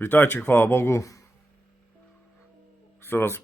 Witajcie, chwała Bogu. Chcę Was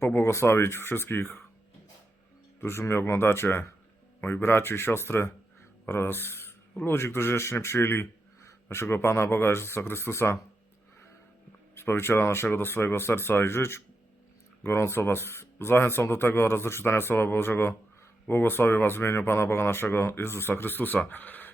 pobłogosławić wszystkich, którzy mnie oglądacie, moi braci, siostry oraz ludzi, którzy jeszcze nie przyjęli naszego Pana Boga Jezusa Chrystusa, Zbawiciela naszego do swojego serca i żyć. Gorąco Was zachęcam do tego oraz do czytania Słowa Bożego. Błogosławię Was w imieniu Pana Boga naszego Jezusa Chrystusa.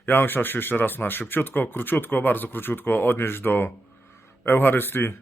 Ja bym chciał się jeszcze raz na szybciutko, króciutko, bardzo króciutko odnieść do Eucharystii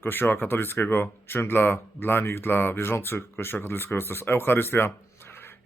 Kościoła katolickiego, czym dla, dla nich, dla wierzących Kościoła katolickiego to jest Eucharystia,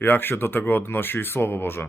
jak się do tego odnosi Słowo Boże.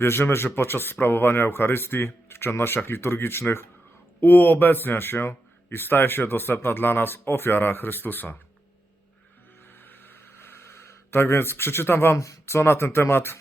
Wierzymy, że podczas sprawowania Eucharystii w czynnościach liturgicznych uobecnia się i staje się dostępna dla nas ofiara Chrystusa. Tak więc przeczytam Wam, co na ten temat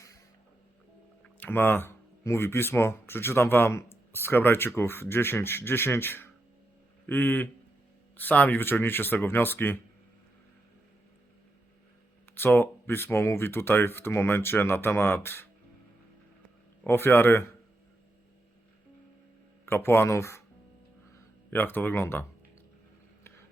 ma, mówi Pismo. Przeczytam Wam z Hebrajczyków 10, 10 i sami wyciągnijcie z tego wnioski, co Pismo mówi tutaj w tym momencie na temat ofiary kapłanów, jak to wygląda.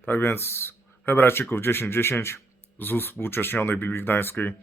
Tak więc Hebrajczyków 10:10 z ust współcześnionej Biblii Gdańskiej.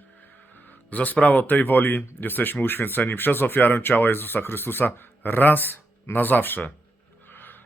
Za sprawą tej woli jesteśmy uświęceni przez ofiarę ciała Jezusa Chrystusa raz na zawsze.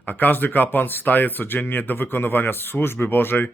A każdy kapłan staje codziennie do wykonywania służby Bożej,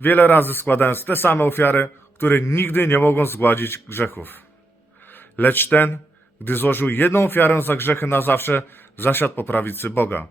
wiele razy składając te same ofiary, które nigdy nie mogą zgładzić grzechów. Lecz ten, gdy złożył jedną ofiarę za grzechy na zawsze, zasiadł po prawicy Boga,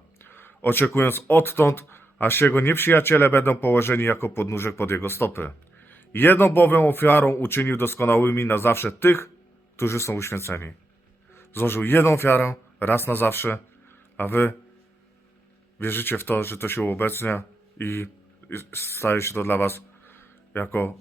oczekując odtąd, aż jego nieprzyjaciele będą położeni jako podnóżek pod jego stopy. Jedną bowiem ofiarą uczynił doskonałymi na zawsze tych, którzy są uświęceni. Złożył jedną ofiarę raz na zawsze, a wy wierzycie w to, że to się uobecnia i staje się to dla was jako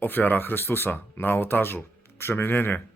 ofiara Chrystusa na ołtarzu, przemienienie,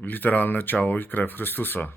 literalne ciało i krew Chrystusa.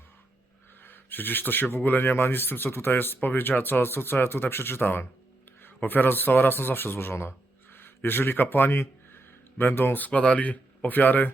Przecież to się w ogóle nie ma nic z tym, co tutaj jest powiedziane, co, co, co ja tutaj przeczytałem. Ofiara została raz na zawsze złożona. Jeżeli kapłani będą składali ofiary,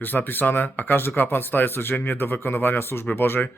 jest napisane, a każdy kapłan staje codziennie do wykonywania służby Bożej,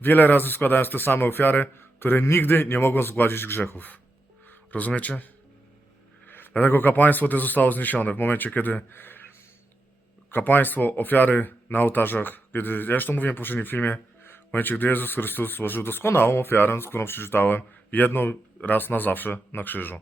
wiele razy składając te same ofiary, które nigdy nie mogą zgładzić grzechów. Rozumiecie? Dlatego kapłaństwo to zostało zniesione w momencie, kiedy kapłaństwo, ofiary na ołtarzach, kiedy, ja już to mówiłem w poprzednim filmie, w momencie, gdy Jezus Chrystus złożył doskonałą ofiarę, z którą przeczytałem, jedną raz na zawsze na krzyżu.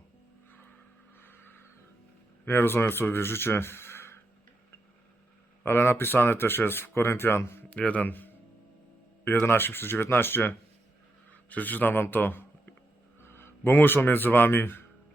Nie rozumiem, co wierzycie, ale napisane też jest w Koryntian 1, 11 przez 19. Przeczytam wam to. Bo muszą między wami,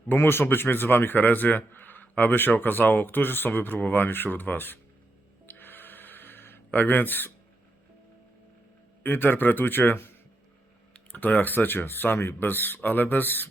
bo muszą być między wami herezje, aby się okazało, którzy są wypróbowani wśród was. Tak więc interpretujcie to jak chcecie, sami, bez, ale bez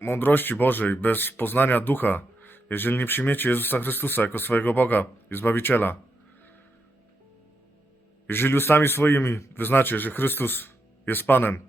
mądrości Bożej, bez poznania ducha, jeżeli nie przyjmiecie Jezusa Chrystusa jako swojego Boga i Zbawiciela. Jeżeli ustami swoimi wyznacie, że Chrystus jest Panem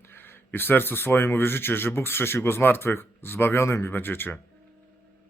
i w sercu swoim uwierzycie, że Bóg strzesił Go z martwych, zbawionymi będziecie.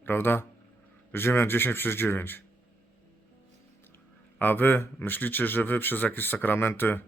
Prawda? Ziemian 10 przez 9. A wy myślicie, że wy przez jakieś sakramenty,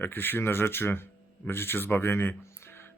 jakieś inne rzeczy będziecie zbawieni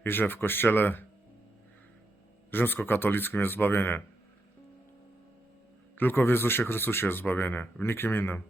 i że w kościele rzymskokatolickim jest zbawienie. Tylko w Jezusie Chrystusie jest zbawienie, w nikim innym.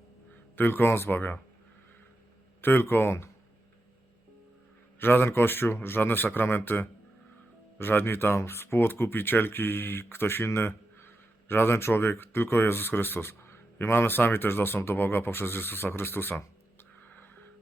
Tylko On zbawia. Tylko On. Żaden kościół, żadne sakramenty, żadni tam współodkupicielki i ktoś inny, żaden człowiek, tylko Jezus Chrystus. I mamy sami też dostęp do Boga poprzez Jezusa Chrystusa.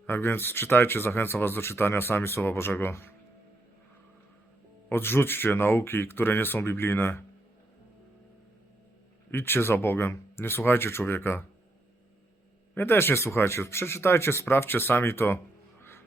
Tak więc czytajcie, zachęcam Was do czytania sami Słowa Bożego. Odrzućcie nauki, które nie są biblijne. Idźcie za Bogiem, nie słuchajcie człowieka. Mnie też nie słuchajcie. Przeczytajcie, sprawdźcie sami to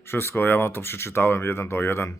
wszystko. Ja wam to przeczytałem jeden do jeden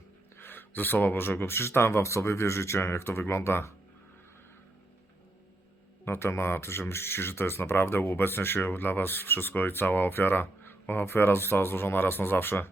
ze Słowa Bożego. Przeczytałem wam, co wy wierzycie, jak to wygląda na temat, że myślicie, że to jest naprawdę uobecnia się dla was wszystko i cała ofiara. Ofiara została złożona raz na zawsze.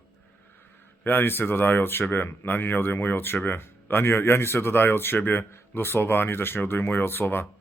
Ja nic nie dodaję od siebie, ani nie odejmuję od siebie. Ani ja nic nie dodaję od siebie do słowa, ani też nie odejmuję od słowa.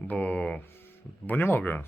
Bo, bo nie mogę.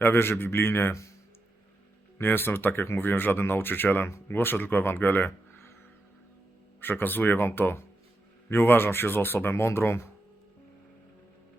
Ja wierzę biblijnie. Nie jestem, tak jak mówiłem, żadnym nauczycielem. Głoszę tylko Ewangelię. Przekazuję wam to. Nie uważam się za osobę mądrą,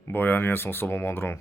bo ja nie jestem osobą mądrą.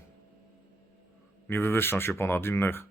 Nie wywyższam się ponad innych.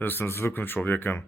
Jestem zwykłym człowiekiem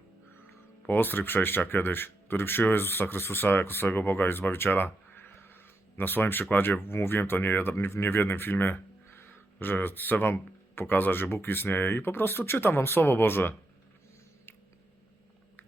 po ostrych przejściach kiedyś, który przyjął Jezusa Chrystusa jako swojego Boga i Zbawiciela. Na swoim przykładzie mówiłem to nie, nie w jednym filmie, że chcę wam pokazać, że Bóg istnieje i po prostu czytam wam Słowo Boże.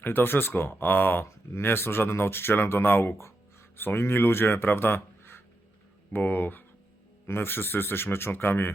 I to wszystko. A nie jestem żadnym nauczycielem do nauk. Są inni ludzie, prawda? Bo my wszyscy jesteśmy członkami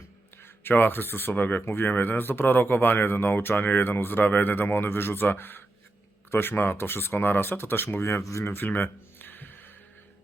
ciała Chrystusowego. Jak mówiłem, jeden jest do prorokowania, jeden nauczania, jeden uzdrawia, jeden demony wyrzuca. Ktoś ma to wszystko naraz. Ja to też mówiłem w innym filmie.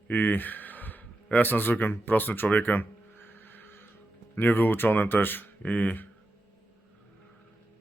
I ja jestem zwykłym, prostym człowiekiem. Niewyuczonym też. I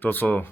to, co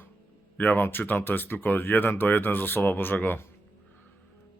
ja wam czytam, to jest tylko jeden do jeden z osoba Bożego.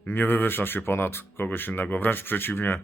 Nie wywyższam się ponad kogoś innego, wręcz przeciwnie.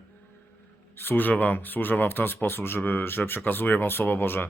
Służę wam, służę wam w ten sposób, żeby, że przekazuję wam Słowo Boże.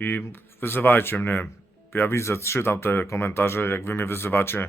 I wyzywajcie mnie. Ja widzę, czytam te komentarze, jak wy mnie wyzywacie.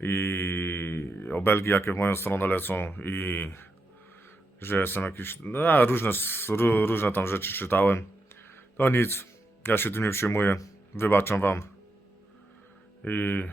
I obelgi, jakie w moją stronę lecą. I że jestem jakiś. No, różne, różne tam rzeczy czytałem. To nic. Ja się tym nie przyjmuję. Wybaczam wam. I,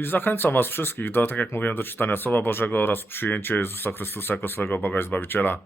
I zachęcam was wszystkich do, tak jak mówiłem, do czytania Słowa Bożego oraz przyjęcia Jezusa Chrystusa jako swojego Boga i Zbawiciela.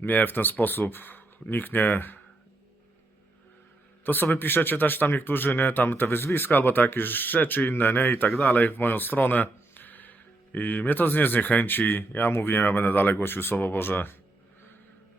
Nie w ten sposób nikt nie. To sobie piszecie też tam niektórzy, nie, tam te wyzwiska albo takie rzeczy inne, nie, i tak dalej, w moją stronę. I mnie to nie zniechęci. Ja mówiłem, ja będę dalej głosił Słowo Boże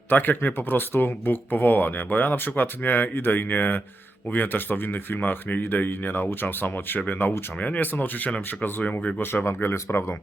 tak jak mnie po prostu Bóg powoła, nie? Bo ja na przykład nie idę i nie, mówiłem też to w innych filmach, nie idę i nie nauczam sam od siebie, nauczam. Ja nie jestem nauczycielem, przekazuję, mówię, głoszę Ewangelię z prawdą.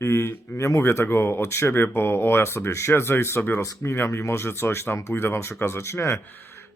I nie mówię tego od siebie, bo o, ja sobie siedzę i sobie rozkminiam i może coś tam pójdę wam przekazać. Nie.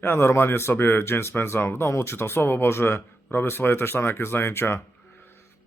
Ja normalnie sobie dzień spędzam w domu, czytam Słowo Boże, robię swoje też tam jakieś zajęcia.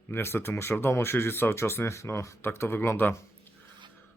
Niestety muszę w domu siedzieć cały czas, nie? No, tak to wygląda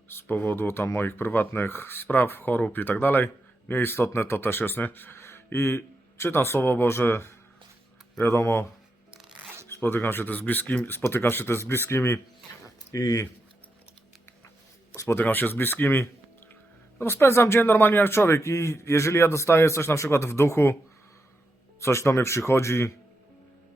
z powodu tam moich prywatnych spraw, chorób i tak dalej. Nieistotne to też jest, nie? I czytam Słowo Boże, wiadomo, spotykam się też z bliskimi, spotykam się też z bliskimi i spotykam się z bliskimi. No spędzam dzień normalnie jak człowiek i jeżeli ja dostaję coś na przykład w duchu, coś do mnie przychodzi,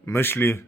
myśli,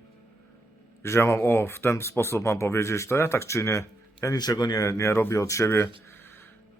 że ja mam, o, w ten sposób mam powiedzieć, to ja tak czynię. Ja niczego nie, nie robię od siebie.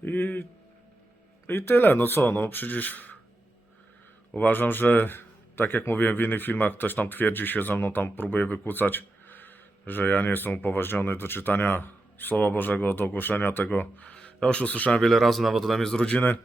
I, I tyle, no co, no przecież uważam, że tak jak mówiłem w innych filmach, ktoś tam twierdzi się ze mną, tam próbuje wykłócać, że ja nie jestem upoważniony do czytania Słowa Bożego, do ogłoszenia tego. Ja już usłyszałem wiele razy, nawet ode mnie z rodziny,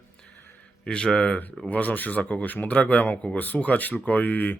i że uważam się za kogoś mądrego, ja mam kogoś słuchać tylko i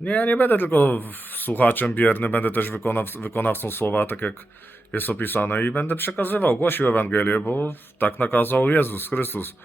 nie, ja nie będę tylko słuchaczem bierny, będę też wykonaw, wykonawcą słowa, tak jak jest opisane i będę przekazywał, głosił Ewangelię, bo tak nakazał Jezus Chrystus.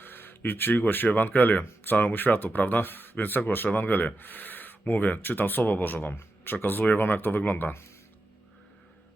I ci głosi Ewangelię całemu światu, prawda? Więc ja głoszę Ewangelię. Mówię, czytam Słowo Boże wam, przekazuję wam jak to wygląda.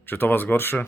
Czy to was gorszy?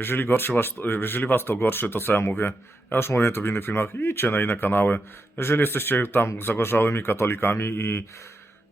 Jeżeli, gorszy was, jeżeli was to gorszy, to co ja mówię? Ja już mówię to w innych filmach, idźcie na inne kanały. Jeżeli jesteście tam zagorzałymi katolikami i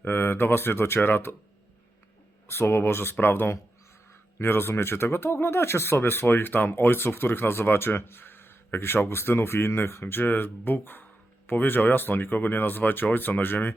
e, do was nie dociera to Słowo Boże z prawdą, nie rozumiecie tego, to oglądacie sobie swoich tam ojców, których nazywacie, jakichś Augustynów i innych, gdzie Bóg powiedział jasno, nikogo nie nazywajcie ojcem na ziemi,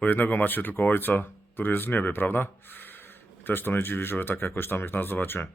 bo jednego macie tylko ojca, który jest w niebie, prawda? Też to mnie dziwi, że wy tak jakoś tam ich nazywacie.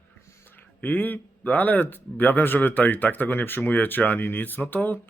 I, ale ja wiem, że wy i tak tego nie przyjmujecie ani nic, no to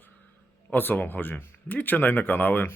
o co wam chodzi? Idźcie na inne kanały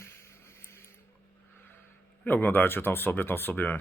i oglądajcie tam sobie, tam sobie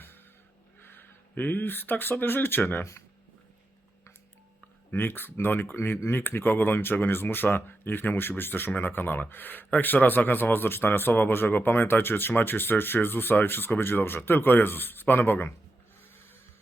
i tak sobie żyjcie, nie? Nikt, no, nik, ni- nikt nikogo do niczego nie zmusza, nikt nie musi być też u mnie na kanale. Tak jeszcze raz zachęcam was do czytania Słowa Bożego. Pamiętajcie, trzymajcie się Jezusa i wszystko będzie dobrze. Tylko Jezus. Z Panem Bogiem.